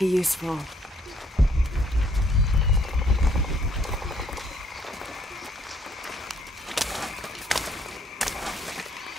Be useful.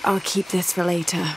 I'll keep this for later.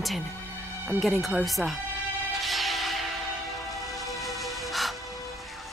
Mountain. I'm getting closer.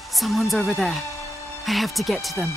Someone's over there. I have to get to them.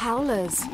Howlers.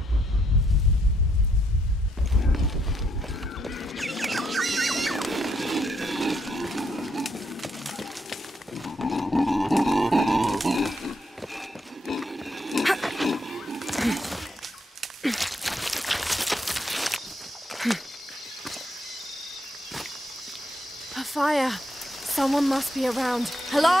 Must be around. Hello?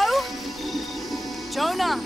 Jonah?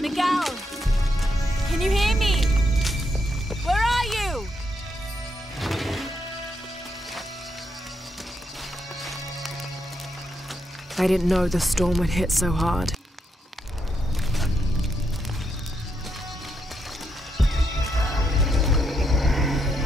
Miguel? Can you hear me? Where are you? I didn't know the storm would hit so hard.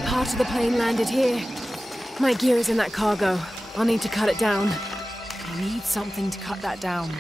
Part of the plane landed here. My gear is in that cargo. I'll need to cut it down. Need something to cut that down.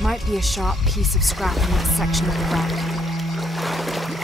Might be a sharp piece of scrap in that section of the wreck.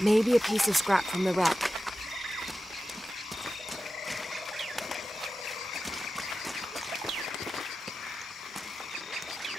Maybe a piece of scrap from the wreck.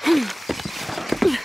Hmm. Hmm.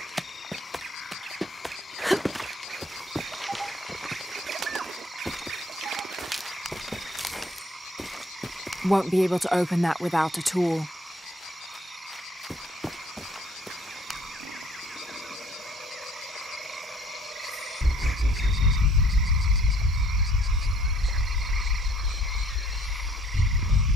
Won't be able to open that without a tool.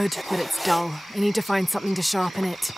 Good, but it's dull. I need to find something to sharpen it.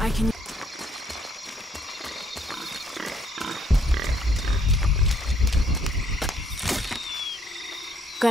I can.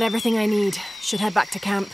Got everything I need. Should head back to camp.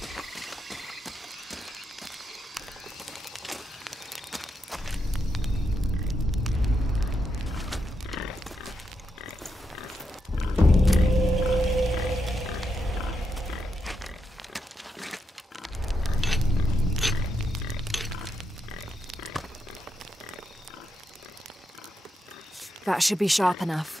That should be sharp enough.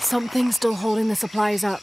Something's still holding the supplies up.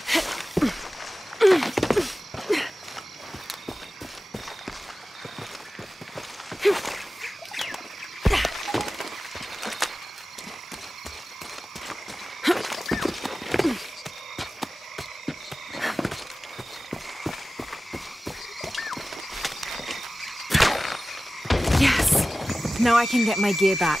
Yes! Now I can get my gear back.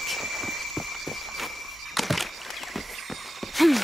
Hmm.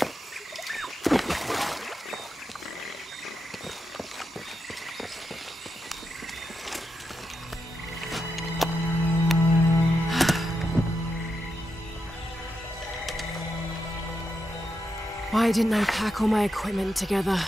Why didn't I pack all my equipment together?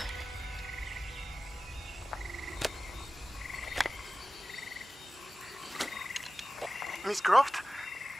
Miss Croft?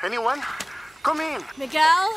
Anyone? Come in. Miguel?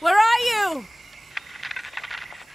Where are you?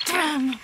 Damn!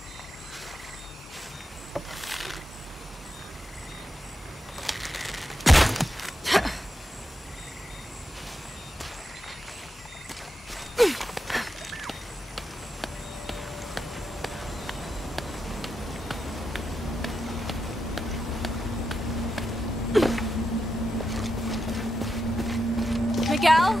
Miguel?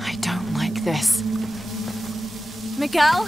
I don't like this. Miguel?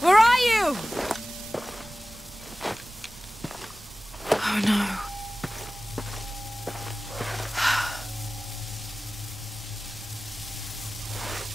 Where are you? Oh no.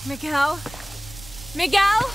Miguel? Miguel?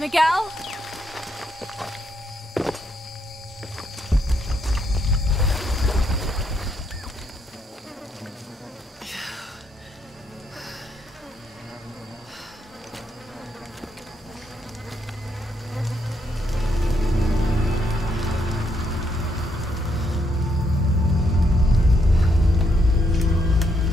Miguel?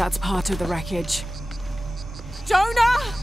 That's part of the wreckage. Jonah!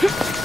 Are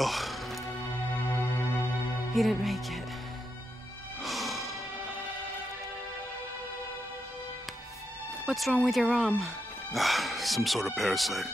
what happened to Miguel? He didn't make it. What's wrong with your arm? Ah, some sort of parasite.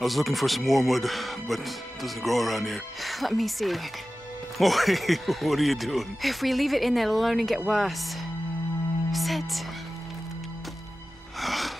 I was looking for some wormwood, but it doesn't grow around here. Let me see. Oh, what are you doing? If we leave it in there, alone, it'll only get worse. Sit.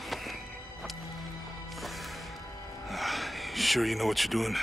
You sure you know what you're doing?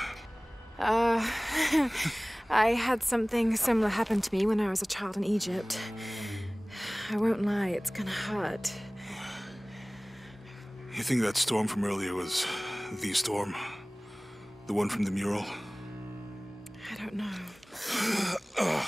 Uh, I had something similar happen to me when I was a child in Egypt. I won't lie, it's gonna hurt. You think that storm from earlier was the storm? The one from the mural? I don't know. Uh,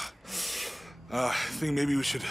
I think maybe we should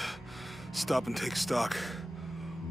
stop and take stock.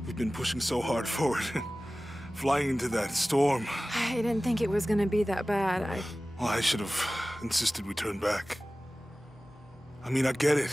We've been pushing so hard forward. Flying into that storm. I didn't think it was gonna be that bad. I. Well, I should have insisted we turn back. I mean, I get it.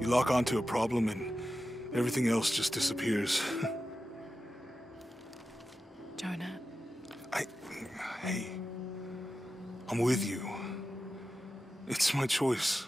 You lock onto a problem and everything else just disappears. Jonah. I. Hey. I'm with you. It's my choice.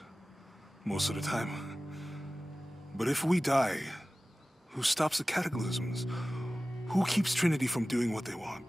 Most of the time. But if we die, who stops the cataclysms? Who keeps Trinity from doing what they want?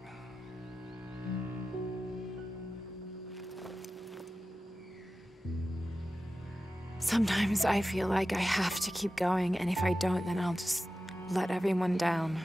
Sometimes I feel like I have to keep going, and if I don't, then I'll just let everyone down.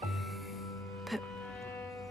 But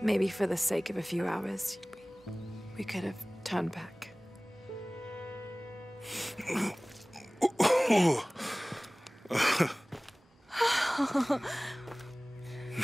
maybe for the sake of a few hours, we could have turned back.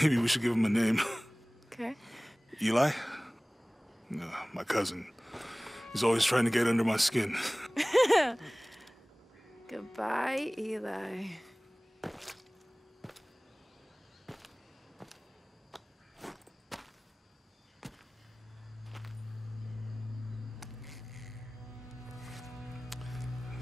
Maybe we should give him a name. Okay. Eli? No, my cousin. He's always trying to get under my skin. Goodbye, Eli.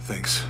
Thanks.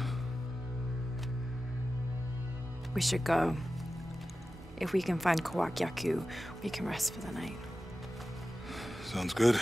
We should go. If we can find Kuwaq Yaku, we can rest for the night. Sounds good.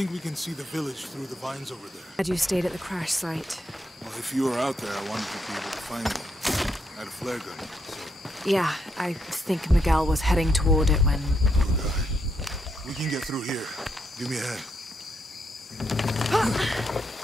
Think we can see the village through the vines over there. Glad you stayed at the crash site. Well, if you were out there, I wanted to be able to find you. I had a flare gun, so Yeah, I think Miguel was heading toward it when. good eye. We can get through here. Give me a hand. Ah!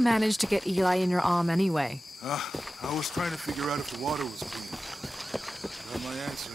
You manage to get Eli in your arm anyway? Uh, I was trying to figure out if the water was clean. Got my answer.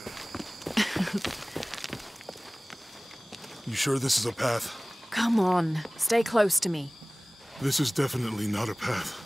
you sure this is a path? Come on, stay close to me. This is definitely not a path.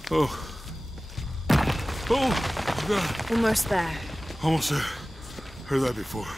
Oh. Oh, God. Almost there. Almost there. Heard that before.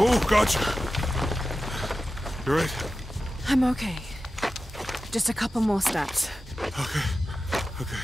Oh, gotcha. You're right. I'm okay. Just a couple more steps. Okay. Okay.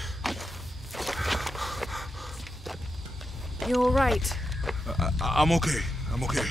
You all right? I- I'm okay. I'm okay.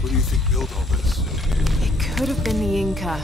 What do you think built all this? It could have been the Inca.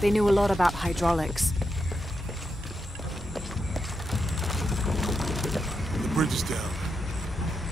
They knew a lot about hydraulics. The bridge is down.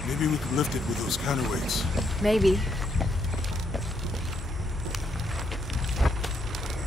Maybe we can lift it with those counterweights. Maybe.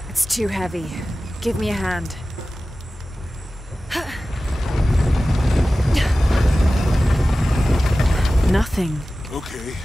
It's too heavy. Give me a hand. Nothing. Okay.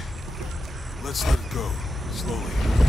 Let's let it go. Slowly.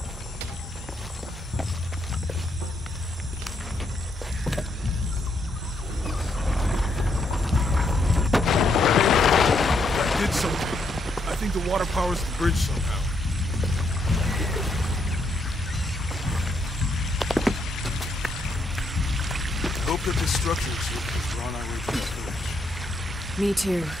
Too.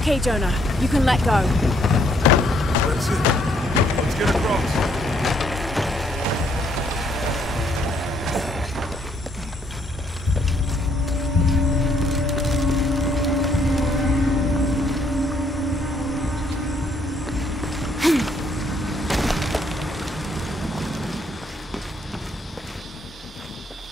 Okay, Jonah. You can let go. That's it. Let's get across.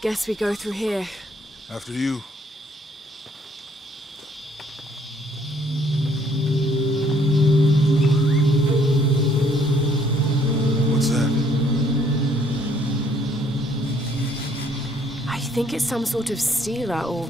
Guess we go through here. After you. What's that? I think it's some sort of sealer or.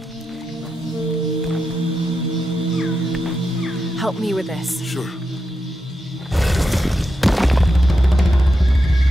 Help me with this. Sure.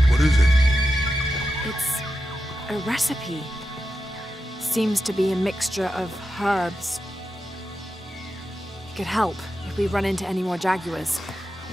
What is it? It's a recipe. Seems to be a mixture of herbs. It could help if we run into any more jaguars.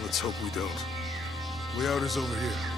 Let's hope we don't. Way out is over here.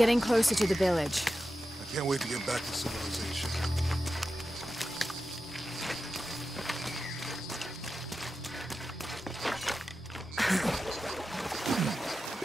Getting closer to the village. I can't wait to get back to civilization.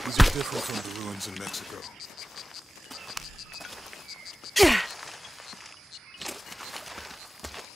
These are different from the ruins in Mexico.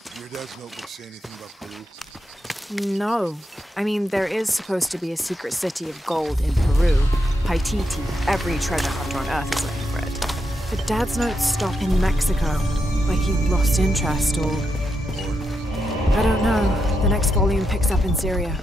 Did your dad's notebook say anything about Peru? No. I mean, there is supposed to be a secret city of gold in Peru. Paititi. Every treasure hunter on Earth is looking for it. But Dad's notes stop in Mexico. Like he lost interest or. I don't know. The next volume picks up in Syria.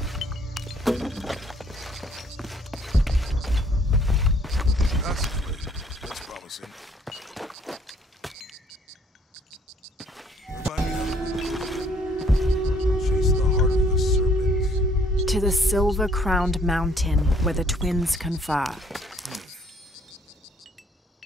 To silver crowned mountain where the twins confer.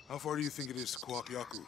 How far do you think it is to Kuwaq Yaku?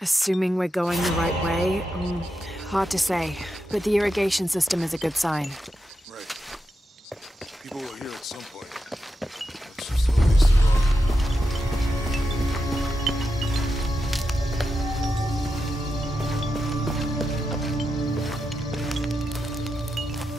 Assuming we're going the right way, mm, hard to say. But the irrigation system is a good sign. Right. People were here at some point. Let's just hope they still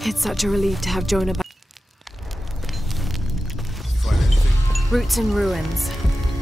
are. It's such a relief to have Jonah back. Roots and ruins.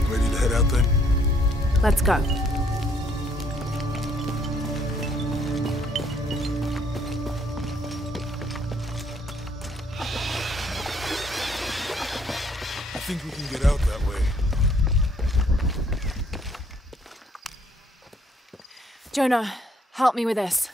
Ready to head out then? Let's go. I think we can get out that way. Jonah, help me with this.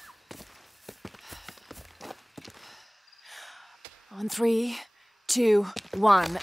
On three, two, one.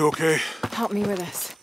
You okay? Help me with this.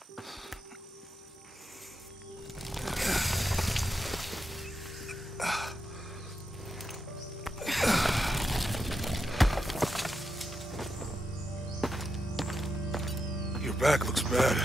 Your back looks bad.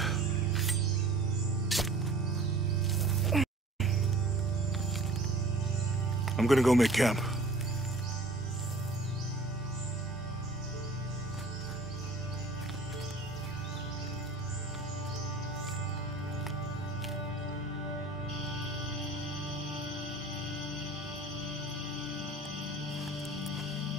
I'm gonna go make camp.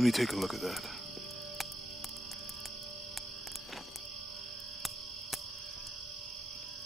Let me take a look at that.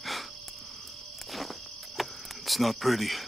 It's not pretty.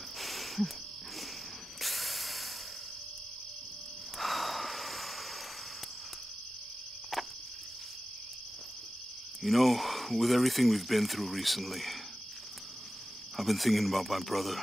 You know, with everything we've been through recently, I've been thinking about my brother.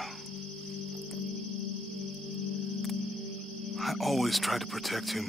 Always tried to protect him.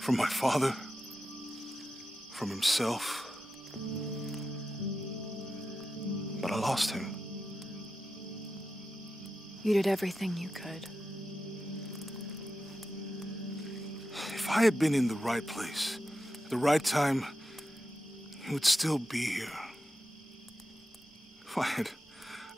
From my father. From himself. But I lost him. You did everything you could. If I had been in the right place, at the right time, he would still be here. If I had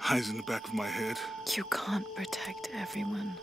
eyes in the back of my head. You can't protect everyone.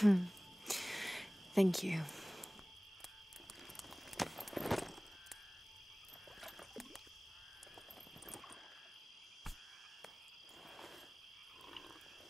Hmm. Thank you.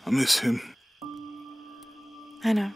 I miss him. I know.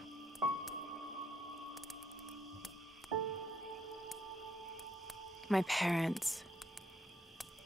My parents.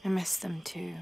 I miss them too.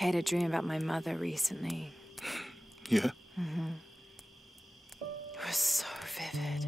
Had a dream about my mother recently. Yeah? Mm -hmm. It was so vivid.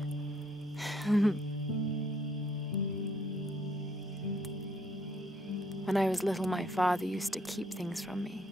when I was little, my father used to keep things from me.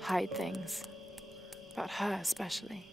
Hide things. About her, especially.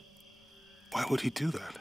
Why would he do that?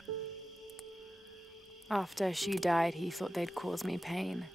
After she died, he thought they'd cause me pain.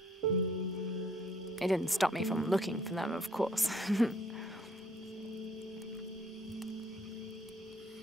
It didn't stop me from looking for them, of course.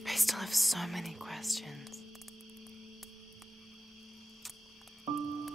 I still have so many questions.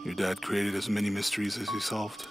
Your dad created as many mysteries as he solved.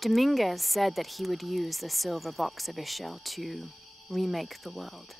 Dominguez said that he would use the silver box of Ix Chel to remake the world.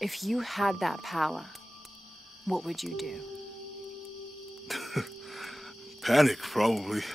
If you had that power, what would you do? Panic, probably.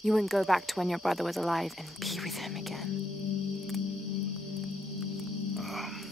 You wouldn't go back to when your brother was alive and be with him again. Um,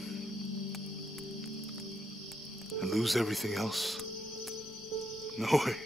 And lose everything else? No way.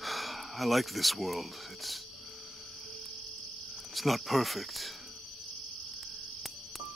I like this world. It's. It's not perfect.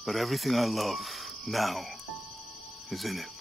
But everything I love now is in it.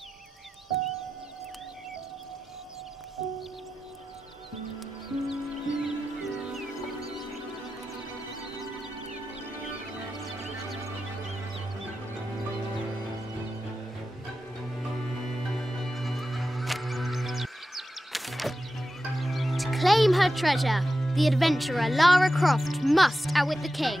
Treasure, the adventurer Lara Croft must outwit the king,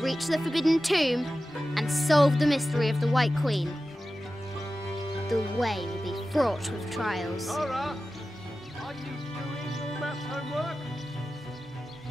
reach the Forbidden Tomb, and solve the mystery of the White Queen. The way will be fraught with trials. Lara, are you doing your math homework?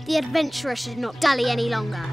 The adventurer should not dally any longer.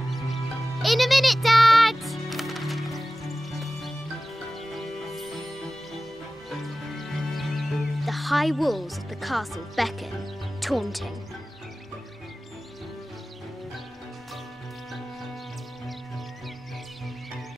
In a minute, Dad! The high walls of the castle beckon, taunting.